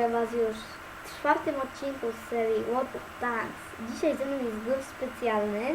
Witam Was już w czwartym odcinku z serii World of Tanks. Dzisiaj ze mną jest gość specjalny.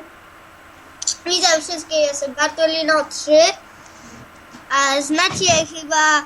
Witam wszystkich, jestem Bartolino 3. A znacie chyba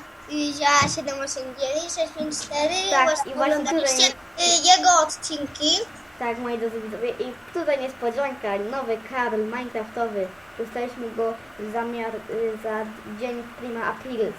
za 789, 654. Tak, Właśnie i właśnie tutaj- y, jego odcinki. Tak, moi drodzy widzowie. I tutaj niespodzianka, nowy Karl Minecraftowy. Dostaliśmy go w zamiar y, za dzień Prima Aprilis.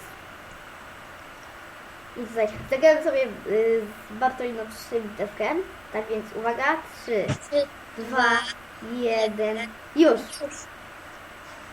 I tutaj zagramy sobie y, z Bartolino 3 bitewkę. Tak więc uwaga, 3, 3, 2, 1, już!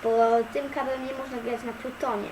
Bo tym Karlem nie można grać na Plutonie.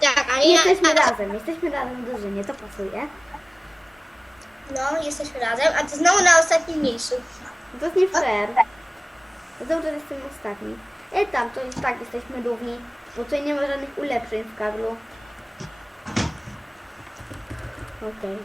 Tak, a I ja, jesteśmy razem, jesteśmy razem w drużynie, to pasuje. No, jesteśmy razem, a ty znowu na ostatnim miejscu. To jest nie fair. Cały czas jestem ostatni. E tam, to jest tak, jesteśmy równi, bo tutaj nie ma żadnych ulepszeń w Karlu. Okej.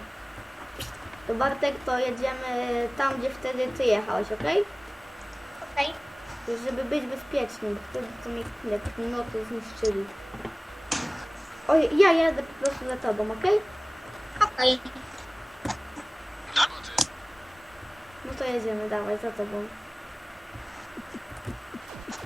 To Bartek, to jedziemy tam, gdzie wtedy ty jechałeś, okej? Okej. Żeby być bezpiecznym, bo wtedy to mnie jak noty zniszczyli. Oj, ja jadę po prostu za tobą, okej? Okej. No to jedziemy, dawaj, za tobą.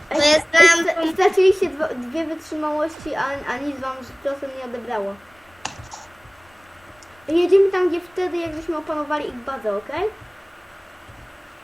To tą- straciliście dwie wytrzymałości, a, a nic wam z ciosem nie odebrało. Jedziemy tam, gdzie wtedy, jak żeśmy opanowali ich bazę, okej?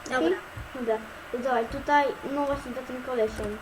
Dobra. Okej? Dobra, dawaj, tutaj, no właśnie za tym kolesiem.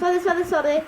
Sorry, sorry, sorry.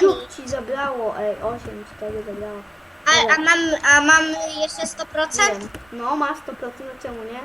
Już ci zabrało, ej, 8, 4 zabrało. A, a, mam, a mam jeszcze 100%? Wiem. No, masz 100%, no czemu nie?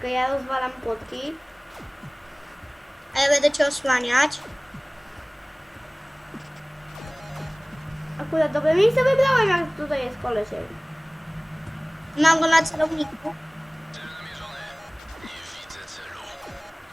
Tylko ja rozwalam płotki. A ja będę cię osłaniać. Akurat dobre miejsce wybrałem, jak tutaj jest kolesiej. Mam go na celowniku.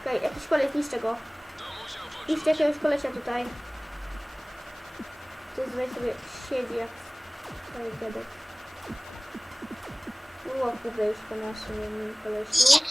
Czekaj, jakiś koleś, niszczę go. Niszczę jakiegoś kolesia tutaj. Tu tutaj sobie siedzi jak stary dziadek. Było już po naszym kolesiu.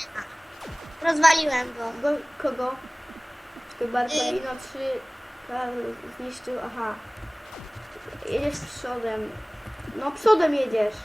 Rozwaliłem go. Go, kogo? Czekaj, Bartolino 3 Karl zniszczył, aha. Jedziesz przodem. No przodem jedziesz.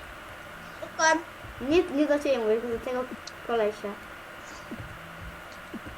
Super. Nie, nie do ciebie mówię, do tego kolesia.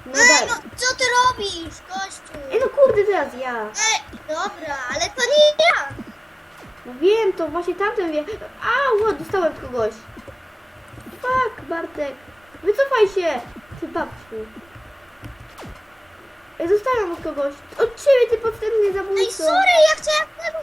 No Ej, no co ty robisz, gościu? Ej, no kurde, teraz ja. Ej, dobra, ale to nie ja. No wiem, to właśnie tamten wie. Au, dostałem od kogoś. Fuck, Bartek. Wycofaj się, ty babciu. Ej, dostałem od kogoś. Od ciebie, ty podstępny Ej, zabójco. sorry, ja chciałem tego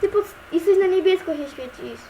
Ty pod... jesteś na niebiesko się świecisz.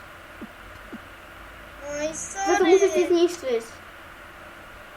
Ej, No to muszę cię sorry. zniszczyć.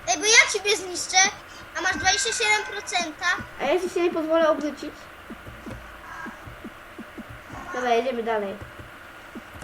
Ej, bo ja ciebie zniszczę, a masz 27%. A ja ci się nie pozwolę obrócić. Dobra, jedziemy dalej.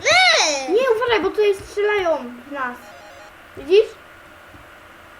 Nie! Nie, uważaj, bo tutaj strzelają w nas. Widzisz?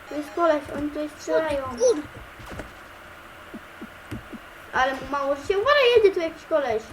Tu jest koleś, oni tutaj strzelają. Ale mu mało życia. Uważaj, jedzie tu jakiś koleś.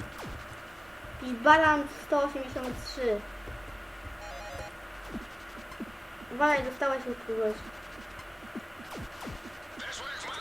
Jakiś balan 183. Uważaj, dostałeś od kogoś.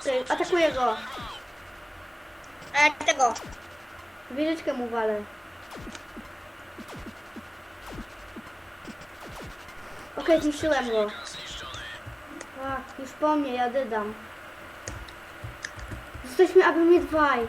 Czekaj, Atakuję go. A jak tego? Wieżyczkę mu walę. Okej, zniszczyłem go. Tak, już po mnie, ja dydam. Jesteśmy aby mnie dwaj.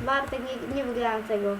Bartek, nie, nie wygrałem tego.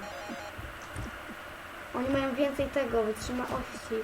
Oni mają więcej tego, wytrzymałości.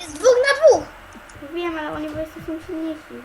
Jest dwóch na dwóch. Wiem, ale oni po prostu są silniejsi.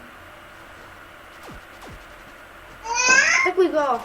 Atakuj go!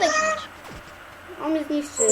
Tak. On mnie zniszczy.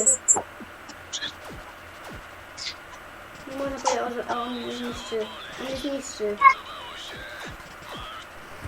Nie można powiedzieć, że a on mnie zniszczy. On mnie zniszczy.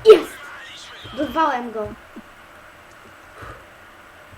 Jest! Dorwałem go.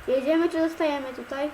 Jedziemy czy zostajemy tutaj?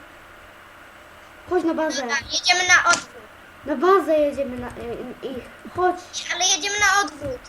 Chodź na bazę. Dobra, jedziemy na odwrót. Na bazę jedziemy na i- ich. Chodź. Ale jedziemy na odwrót.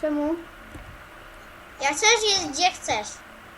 Czemu? Jak chcesz, jedź gdzie chcesz.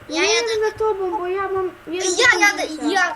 Ja nie jadę. za tobą, bo ja mam Ja jadę. Ja,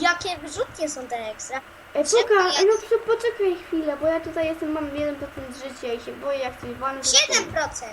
jakie wyrzutnie są te ekstra? Poka, jadę. ej, no poczekaj chwilę, bo ja tutaj jestem, mam 1% życia i się boję jak coś walnę. to 7%.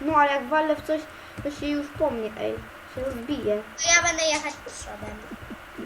No ale jak walę w coś, to się już po mnie, ej, się rozbije. To ja będę jechać przodem.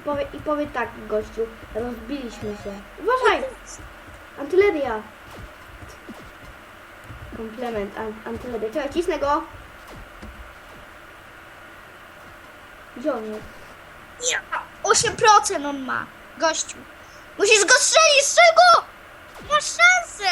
I powie, i powie tak, gościu, rozbiliśmy się. Uważaj! Antyleria! Komplement, an, antyleria. Czekaj, cisnę go! Gdzie on jest? Nie, 8% on ma, gościu. Musisz go strzelić, strzel go! Masz szansę!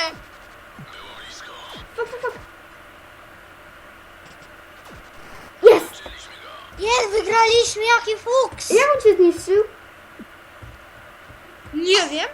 Fuck, fuck, fuck. Jest! Jest, wygraliśmy, jaki fuks! Jak on cię zniszczył? Nie wiem.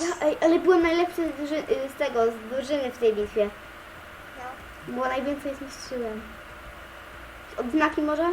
Ja, ej, ale byłem najlepszy z, druży- y, z tego, z drużyny w tej bitwie. Bo najwięcej zniszczyłem. Odznaki może?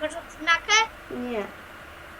Masz odznakę? Nie.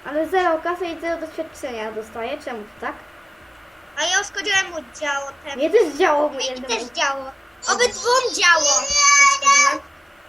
Ale zero kasy i zero doświadczenia dostaję. Czemu to tak? A ja uszkodziłem mu działo temu. Mnie też działo mu I jednemu. też działo. Obydwóm działo.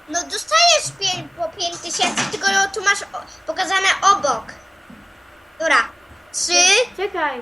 No dostajesz pię- po 5 tysięcy, tylko tu masz o, pokazane obok. Dobra. Trzy. Czekaj,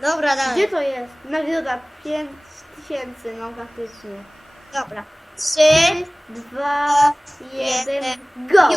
Dobra, gdzie to jest? Nagroda 5 tysięcy, no faktycznie. Dobra. Trzy. 3, 2, 1, go!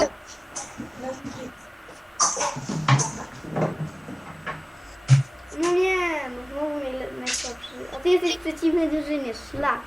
No nie, no znowu najle- najsłabszy. A ty jesteś w przeciwnej drużynie, szlak.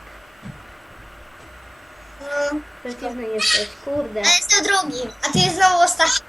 No. Przeciwny jesteś, kurde. Ja jestem drugi, a ty jest znowu ostatni.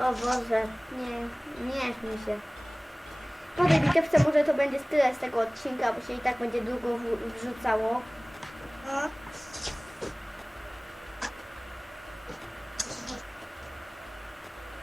O Boże, nie, nie śmiej się. Po tej bitewce może to będzie tyle z tego odcinka, bo się i tak będzie długo w- wrzucało. No.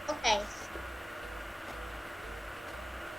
Okej.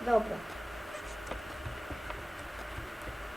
Dobra.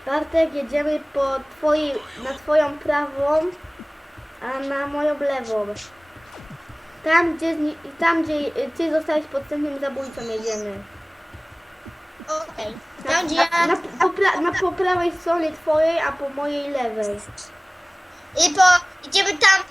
Bartek, jedziemy po twojej, na twoją prawą, a na moją lewą. Tam gdzie, tam, gdzie y, ty zostałeś podstępnym zabójcą, jedziemy. Okej. Na, Tam gdzie na, ja... na, po, pra, na po prawej stronie twojej, a po mojej lewej. I po... Idziemy tam,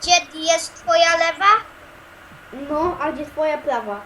gdzie jest twoja lewa? No, a gdzie twoja prawa?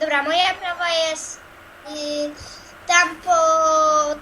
Dobra, moja prawa jest y, tam po...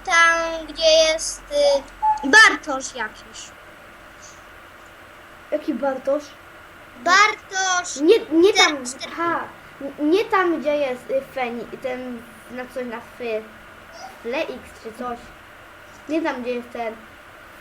tam gdzie jest y, Bartosz jakiś. Jaki Bartosz? Bartosz! Nie, nie tam, ha, nie tam gdzie jest y, Feni, y, ten na coś na fy, Flex czy coś. Nie tam gdzie jest ten.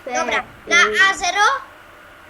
Fe, Dobra, y, na y, A0?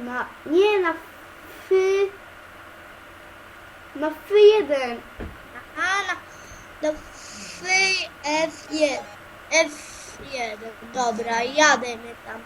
na, nie na f. na f jeden. Aha, na... No, F1, F1, F1, dobra, jadę my tam.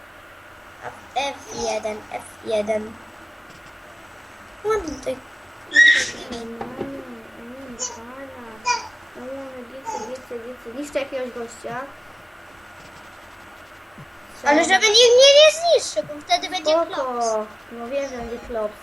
F1, F1. Ładny tutaj. Niszczę jakiegoś gościa. Ale żeby nikt mnie nie zniszczył, bo wtedy będzie Spoko. klops. No wiem, że będzie klops.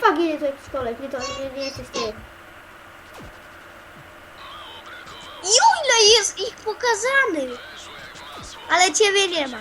Fuck, jedzie to jak w szkole, nie to nie, nie jesteś ty. Jest ich pokazanych? Ale ciebie nie ma.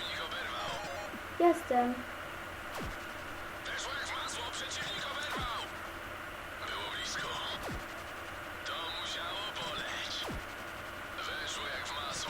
Jestem.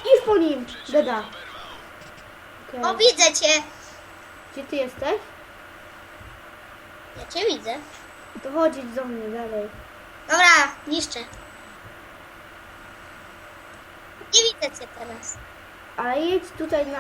Idź po nim, Deda. Okej. O, widzę cię. Gdzie ty jesteś? Ja cię widzę. To chodź idź do mnie dalej. Dobra, niszczę. Nie widzę cię teraz. Ale jedź tutaj na...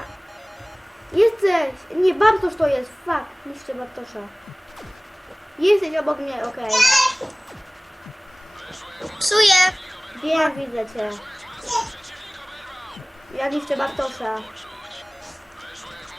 Jesteś! Nie, Bartosz to jest, fuck. Niszczę Bartosza. Jesteś obok mnie, okej. Psuję. Wiem, widzę cię. Ja niszczę Bartosza.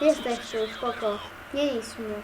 Jesteś tu, spoko. Nie niszcz mnie.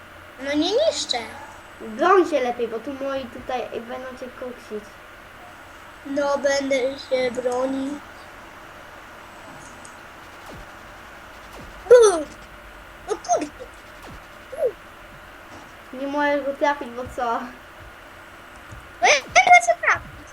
No nie niszczę. Broń się lepiej, bo tu moi tutaj będą cię koksić. No będę się bronił. Bum! No kurde. Nie możesz go trafić, bo co? No ja nie lecę trafić.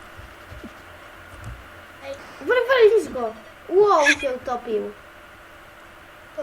Ej, go! Wow, się utopił. to...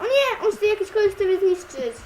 O nie, on chce jakiś kogoś sobie zniszczyć.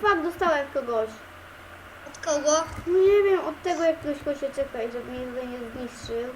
Fuck, dostałem kogoś. Od kogo? No nie wiem, od tego jak ktoś go się czekaj, żeby mnie tutaj nie zniszczył.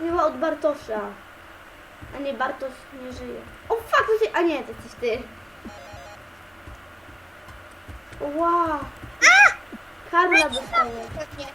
Chyba od Bartosza. A nie, Bartosz nie żyje. O fuck, to się... A nie, to jesteś ty. A! Karla dostaje. Pewnie.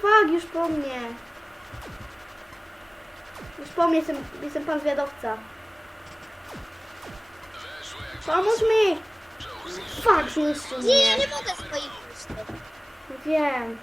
Fuck, już po mnie. Już po mnie, jestem, jestem pan zwiadowca. Pomóż mi! Fuck, zniszczył Nie, ja mnie. nie mogę swoich puszczać. Wiem.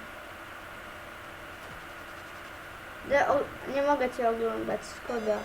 Ja, o, nie mogę cię oglądać, szkoda.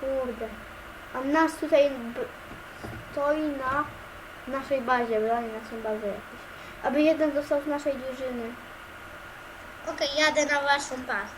Kurde. A nas tutaj stoi na naszej bazie, broni naszą bazę jakiś. Aby jeden został z naszej drużyny. Okej, jadę na waszą bazę.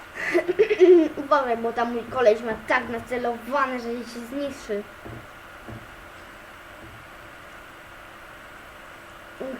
Uważaj, bo tam mój koleś ma tak nacelowane, że się zniszczy.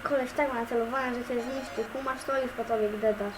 Koleś tak ma nacelowane, że cię zniszczy. Kumasz to już po tobie, gdy dasz.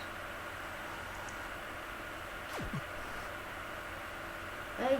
Ej.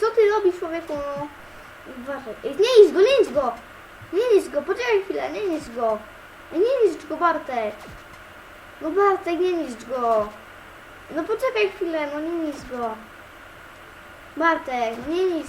Co ty robisz, człowieku? No. Nie niż go, nie niż go! Nie niż go, poczekaj chwilę, nie niż go. Nie niż go, Bartek. No Bartek, nie niż go. No poczekaj chwilę, no nie niż go. Bartek, nie niż.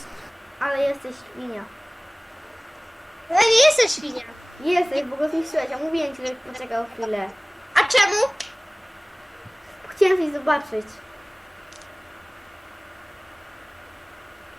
Ale jesteś świnia. Ja nie jestem świnia. Jesteś, bo go zniszczyłeś, a mówiłem ci, żebyś poczekał chwilę. A czemu? Chciałem coś zobaczyć.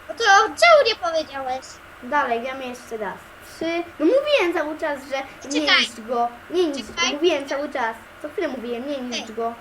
No to czemu nie powiedziałeś? Dalej, gramy jeszcze raz. Trzy. No mówiłem cały czas, że nie Czekaj. niszcz go. Nie niszcz go. Czekaj. Mówiłem cały czas. Co chwilę mówiłem, nie niszcz go.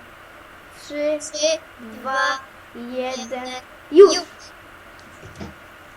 Trzy, Trzy, dwa, jeden. Już! Już.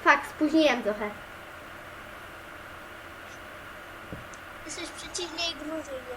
Tak, spóźniłem trochę. Jesteś w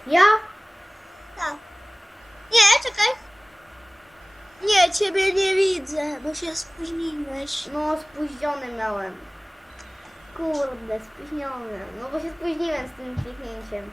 Ja? Tak. Nie, czekaj. Nie, ciebie nie widzę, bo się spóźniłeś. No, spóźniony miałem. Kurde, spóźniony. No bo się spóźniłem z tym kliknięciem.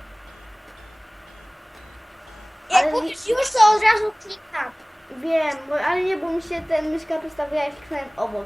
Jak Ale- mówisz już, to od razu klikam. Wiem, bo, ale nie, bo mi się ten myszka przedstawiła jak kliknąłem obok.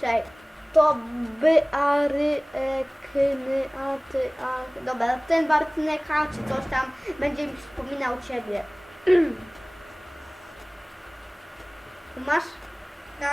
Czekaj. To by, a, ry, e, kny, a, ty, a... Dobra, ten Bartneka czy coś tam będzie mi przypominał ciebie. Tu masz? No.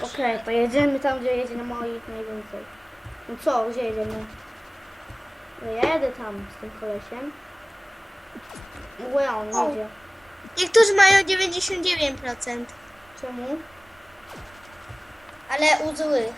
Okej, to jedziemy tam, gdzie jedzie na moich najwięcej. No co, gdzie jedziemy? No ja jedę tam z tym kolesiem. Ue, on O. jedzie. Niektórzy mają 99%, Czemu? Ale u złych.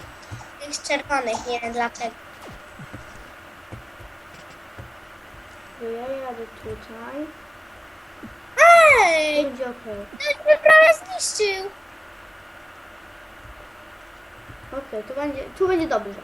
Tych czerwonych, nie wiem dlaczego. Bo ja jadę tutaj. Ej! Będzie okej. Ktoś mnie prawie zniszczył. Okej, tu będzie, tu będzie dobrze.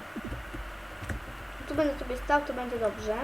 Tu będę sobie stał, to będzie dobrze.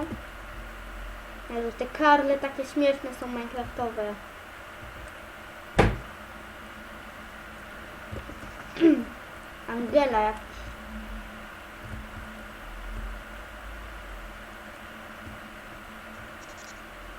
Jezu, te karle takie śmieszne są minecraftowe. Angela jak...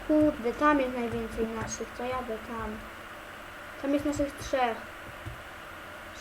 Kurde, tam jest najwięcej naszych, to jadę tam. Tam jest naszych trzech.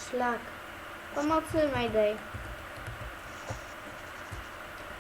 Szlak. Pomocy, Mayday.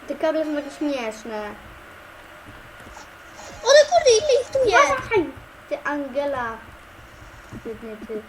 Te kable są takie śmieszne. O ty kurde, ile ich tu jest? Ty Angela. Biedny ty.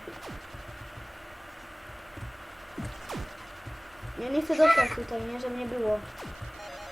Ja nie chcę dostać tutaj, nie? Żeby nie było.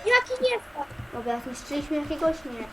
Jaki nie ma? Dobra, zniszczyliśmy jakiegoś? Nie.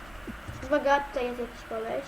Uwaga, tutaj jest jakiś koleś.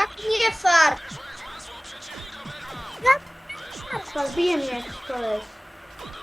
Jaki nie fart? Jak Chyba bije mnie jakiś koleś.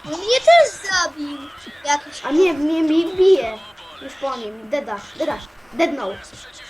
Mnie też zabił. Jakiś A nie, mnie, mnie bije. Już po nim. Deda, deda. Deadnął.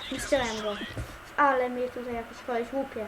Zniszczyłem go. Ale mnie tutaj jakiś koleś łupie.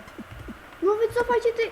No wycofajcie ty.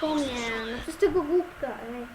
Po mnie. No przez tego głupka. Ej.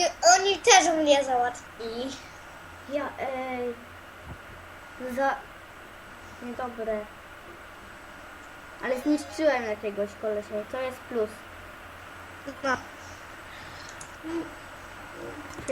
I Oni też mnie załatwili. Ja, ej. Za... Niedobre. Ale zniszczyłem jakiegoś kolesia i to jest plus. No.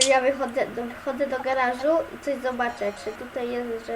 Ja wychodzę do, chodzę do garażu i coś zobaczę, czy tutaj jest, że...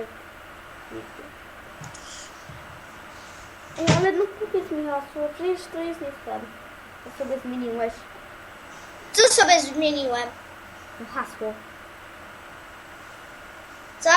Ej, ale no kupiec mi hasło, przecież to jest nie fair. To sobie zmieniłeś Co sobie zmieniłem? no, hasło. Co?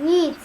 Nic.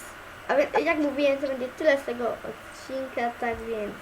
A więc, jak mówiłem, to będzie tyle z tego odcinka, tak więc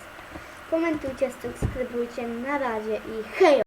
komentujcie, subskrybujcie, na razie i hej!